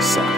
Soul Side.